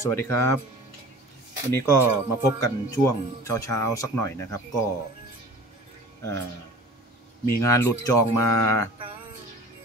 สวัสดีครับ วันนี้ก็มาพบกันช่วงเช้าๆสักหน่อยนะครับ ก็มีงานหลุดจองมา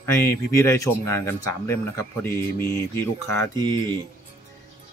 ให้พี่ๆได้ชมงานกันสามเล่มนะครับ พอดีมีพี่ลูกค้าที่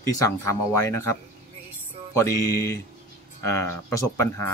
ที่สั่งทำเอาไว้นะครับ พอดีอประสบปัญหา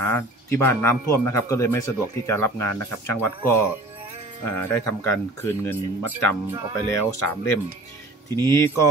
ที่บ้านน้ำท่วมนะครับ ก็เลยไม่สะดวกที่จะรับงานนะครับ ช่างวัดก็ได้ทำการคืนเงินมัดจำออกไปแล้วสามเล่ม ทีนี้ก็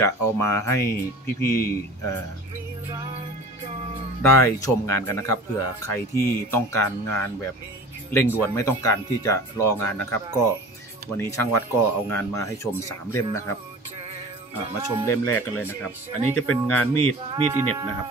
จะเอามาให้พี่ๆได้ชมงานกันนะครับ เผื่อใครที่ต้องการงานแบบเร่งด่วนไม่ต้องการที่จะรองานนะครับ ก็วันนี้ช่างวัดก็เอางานมาให้ชมสามเล่มนะครับมาชมเล่มแรกกันเลยนะครับ อันนี้จะเป็นงานมีดมีดอินเน็บนะครับ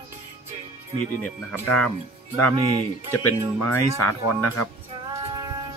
มีดอินเน็บนะครับ ด้ามด้ามนี่จะเป็นไม้สาทรนะครับ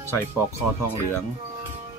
ใส่ปลอกคอทองเหลือง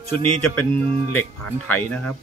ชุดนี้จะเป็นเหล็กผานไถนะครับ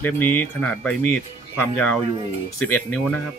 เล่มนี้ขนาดใบมีดความยาวอยู่ 11 นิ้วนะครับ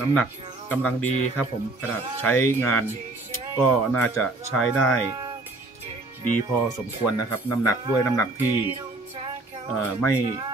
น้ำหนักกำลังดีครับผมขนาดใช้งานก็น่าจะใช้ได้ดีพอสมควรนะครับ น้ำหนักด้วยน้ำหนักที่ไม่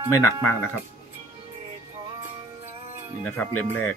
ไม่หนักมากนะครับ นี่นะครับเล่มแรก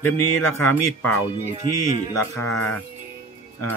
เล่มนี้ราคามีดเปล่าอยู่ที่ราคา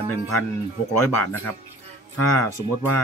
หนึ่งพันหกร้อยบาทนะครับ ถ้าสมมติว่า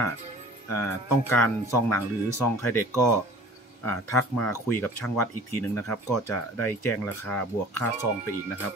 ต้องการซองหนังหรือซองไข่เด็กก็ทักมาคุยกับช่างวัดอีกทีหนึ่งนะครับ ก็จะได้แจ้งราคาบวกค่าซองไปอีกนะครับ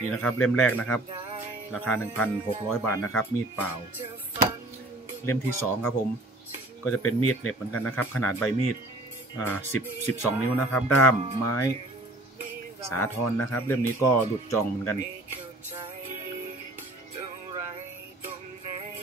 นี่นะครับเล่มแรกนะครับ ราคา 1,600 บาทนะครับ มีดเปล่า เล่มที่สองครับผม ก็จะเป็นมีดเหน็บเหมือนกันนะครับ ขนาดใบมีดอ่า10 12นิ้วนะครับ ด้ามไม้สาทรนะครับ เล่มนี้ก็หลุดจองเหมือนกัน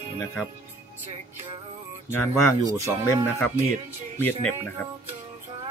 นี่นะครับ งานว่างอยู่2เล่มนะครับ มีดมีดเน็บนะครับ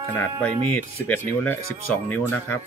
ขนาดใบมีด 11 นิ้วและ 12 นิ้วนะครับ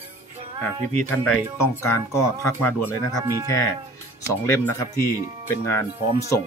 หากพี่ๆท่านใดต้องการก็ทักมาด่วนเลยนะครับ มีแค่ 2 เล่มนะครับที่เป็นงานพร้อมส่ง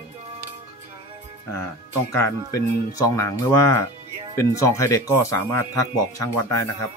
อ่าต้องการเป็นซองหนังหรือว่าเป็นซองไข่เด็กก็สามารถทักบอกช่างวัดได้นะครับ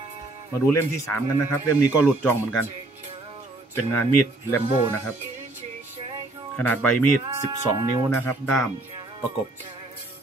มาดูเล่มที่ 3 กันนะครับ เล่มนี้ก็หลุดจองเหมือนกัน เป็นงานมีดแลมโบนะครับ ขนาดใบมีด 12 นิ้วนะครับ ด้ามประกบ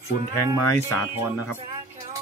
ฟูนแทงไม้สาทรนะครับ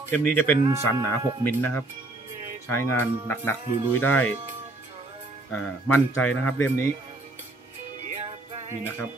เล่มนี้จะเป็นสันหนา 6 มิลนะครับ ใช้งานหนักๆลุยๆได้อ่ามั่นใจนะครับเล่มนี้ นี่นะครับ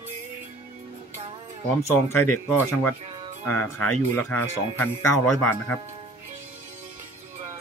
พร้อมซองใครเด็กก็ช่างวัดอ่าขายอยู่ราคา 2,900 บาทนะครับ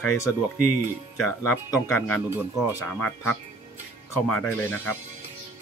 ใครสะดวกที่จะรับต้องการงานด่วนๆก็สามารถทักเข้ามาได้เลยนะครับ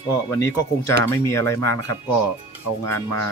ก็วันนี้ก็คงจะไม่มีอะไรมากนะครับ ก็เอางานมา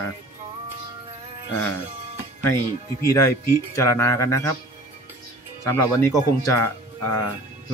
อ่า ให้พี่ๆได้พิจารณากันนะครับสำหรับวันนี้ก็คงจะ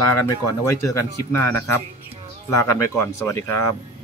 ลากันไปก่อนเอาไว้เจอกันคลิปหน้านะครับ ลากันไปก่อนสวัสดีครับ